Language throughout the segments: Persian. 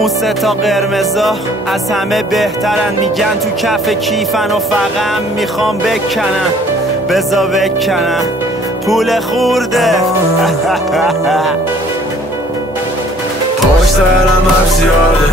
اون سه تا قرمزا از همه بهترن میگن تو کف کیفن و فقط می‌خوام بکنن. بزا بکنن. پول خورده. پشت سرم هر زیاده.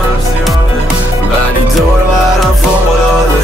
ولی دور برم فوقلاده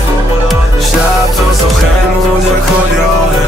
شب صبح خیلی مونده کلی راهه.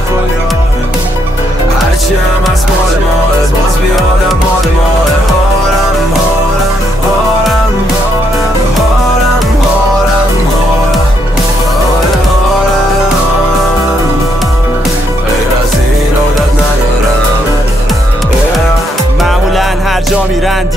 هرچی هم از مال ماه باز بیادم مال ماه.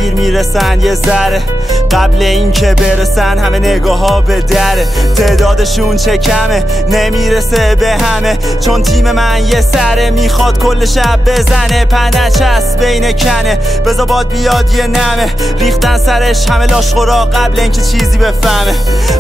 دیر می‌رسن یه ذره قبل اینکه برسن همه نگاه ها به دره. تعدادشون چه کمه؟ نمی‌رسه به همه. چون تیم من یه سره می‌خواد کل شب بزنه. پنچ هست بین کنه. بزا باد بیاد یه نمه. ریختن سرش همه لاشخورا قبل اینکه چیزی بفهمه.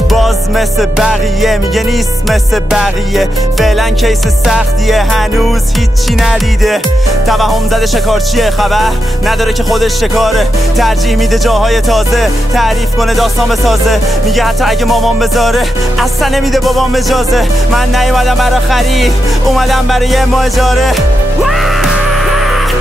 باز مثل بقیه میگه نیست مثل بقیه. فعلا کیس سختیه. هنوز هیچی ندیده. توهم زده شکارچیه خبر؟ نداره که خودش شکاره ترجیح میده جاهای تازه. تعریف کنه داستان بسازه. میگه حتی اگه مامان بذاره اصلا نمیده بابام اجازه من نیومدم برا خرید اومدم برای ماه اجاره.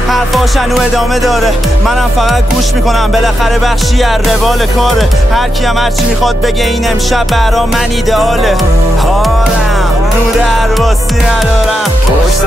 حرفاش هنو ادامه داره. منم فقط گوش می‌کنم. بالاخره بخشی از روال کاره. هر کی هم هرچی می‌خواد بگه این امشب برا من ایدئاله. حالم رو درواسی ندارم. پشت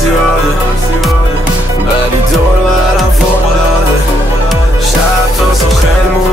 زیاده ولی دور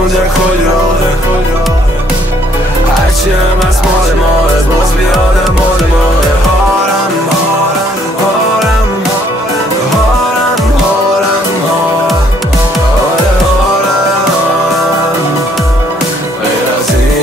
مونده کلی راهه هرچی هم از مال ماه باز بیادم مال ماه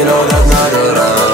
عادت ندارم.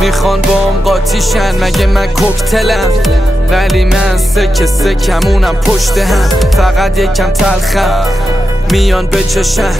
می‌خوان با هم قاطیشن مگه من کوکتلم؟ ولی من سکه سکمونم پشت هم. فقط یکم تلخم. میان بچشن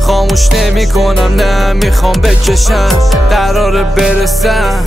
خاموش نمی کنم نه می‌خوام بکشم. قراره برسم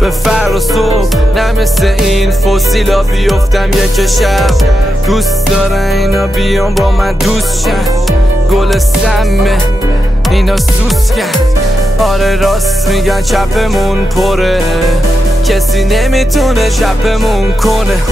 به فر و صبح. نه مثل این فسیلا بیفتم یک شب. دوست داره اینا بیان با من دوست شن. گل سمه اینا سوس کرد آره راست میگن چپمون پره. کسی نمی‌تونه چپمون کنه.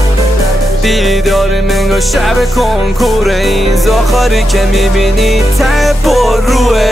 دیدار منگا شب کنکوره این زاخاری که می‌بینی ته پر روه.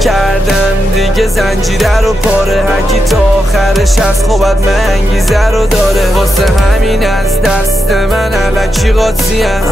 کردم دیگه زنجیره رو پاره. هرکی تا آخرش از خوبت منگیزه رو داره. واسه همین از دست من علکی قاطیم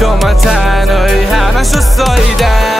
چون من تنهایی همشو ساییدم.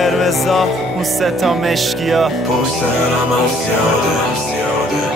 قرمزا اون سه تا مشکیا. پشت سرم هر زیاده.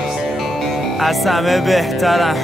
از همه بهترن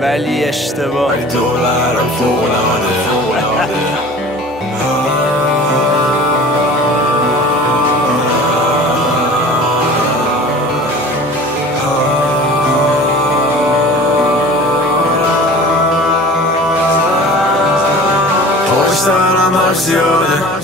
ولی اشتباه. ولی دور برم فوقلاده سرم هر زیاده.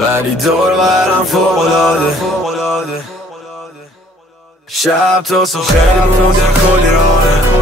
ولی دور برم فوقلاده شب تا صبح خیلی مونده کلی راهه